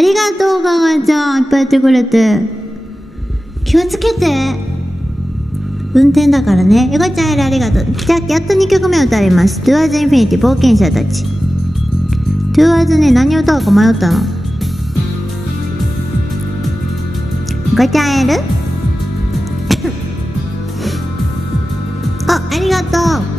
ありがとう、ガガちゃん。いっぱい言ってくれて。気をつけて。運転だからね。エゴちゃん、エルありがとう。じゃあ、やっと2曲目歌います。Towards Infinity 冒険者たち。Towards ね、何歌うか迷ったの？エゴちゃん、エ ルあ、ありがとう。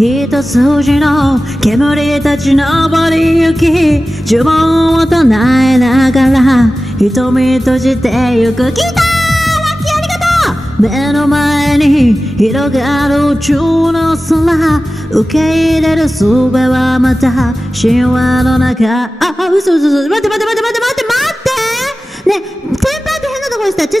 一筋の煙たち登り行き呪文を唱えながら瞳閉じてゆく聞いたラッキーありがとう目の前に広がる宇宙の空受け入れる術はまた神話の中あ、あ、嘘嘘嘘。待って待って待って待って待って待って。ねえ先輩って変なところした。ちょ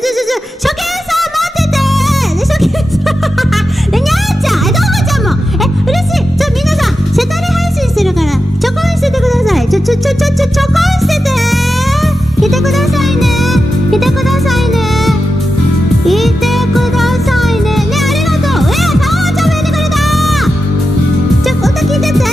ちょちょちょ。初見いてくださいね。ねありがとう。えタワーちゃんもいてくれた。ちょ歌聞いてて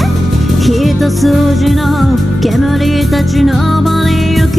一筋の煙たち登り行き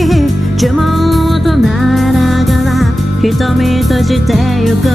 呪文を唱えながら瞳閉じてゆく。こん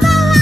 ばんは。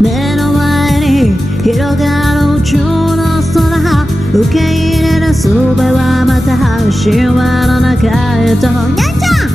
目の前に広がる宇宙の空。受け入れる術はまた神話の中へと。にゃんちゃ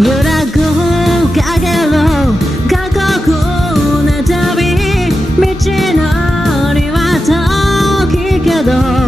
ん nada.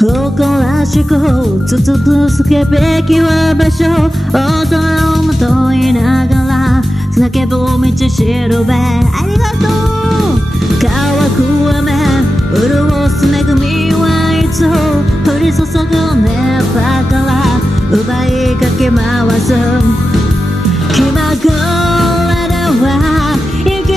誇らしく続けべきは場所大人をまといながら叫ぶ道しるべ。ありがとう。乾く雨潤す恵みはいつ降り注ぐネバー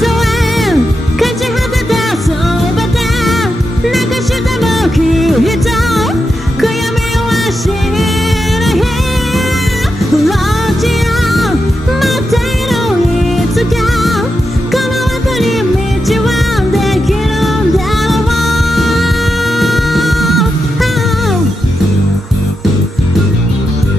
た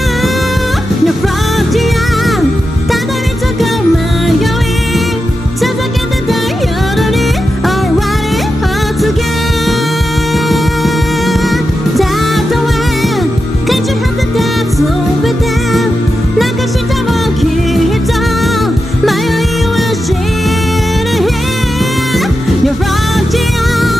ゆ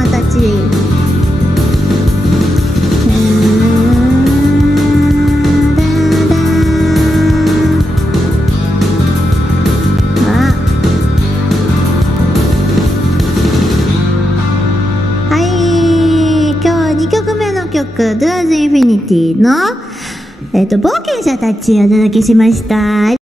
様たち。あ。はい。今日は2曲目の曲「Doors Infinity の」えっと冒険者たちをお届けしました。